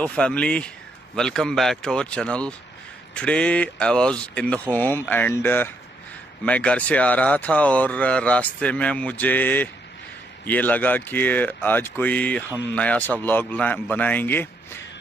Hello family welcome back to our channel today I was in the home and मैं घर से आ रहा था और uh, रास्ते में मुझे ये लगा कि आज कोई हम नया सा ब्लॉग बनाएँगे।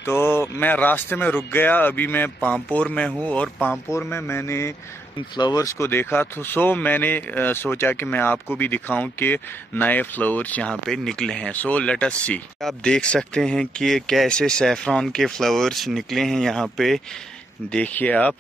तो मैं रास्ते में रुक गया, अभी मैं पामपुर में हूँ और पामपुर में मैंने फ्लावर्स को देखा तो सो मैंने सोचा कि मैं आपको भी दिखाऊँ कि नए फ्लावर्स यहाँ पे निकले हैं। सो लेट अस सी आप देख सकते हैं कि कैसे सैफरॉन के फ्लावर्स निकले हैं यहाँ पे। देखिए आप।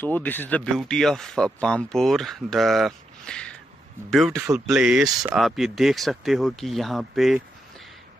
So this is the beauty of Pampore the beautiful place आप ये देख सकते हो कि यहाँ पे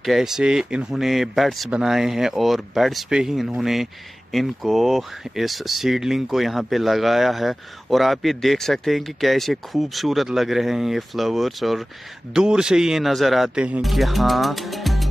कैसे इन्होंने बेड्स बनाए हैं और बेड्स पे ही इन्होंने इनको इस सीडलिंग को यहाँ पे लगाया है। और आप ये देख सकते हैं कि कैसे खूबसूरत लग रहे हैं ये फ्लावर्स और दूर से ये नज़र आते हैं कि हाँ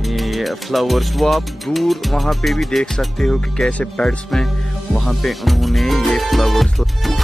ये फ्लावर्स। वो आप दूर वहाँ पे भी देख सकते हो कि कैसे बेड्स में वहाँ पे उन्होंने ये flowers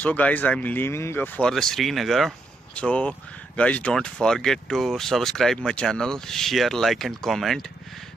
so guys i'm leaving for the srinagar. So guys don't forget to subscribe my channel share like and comment.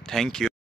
Thank you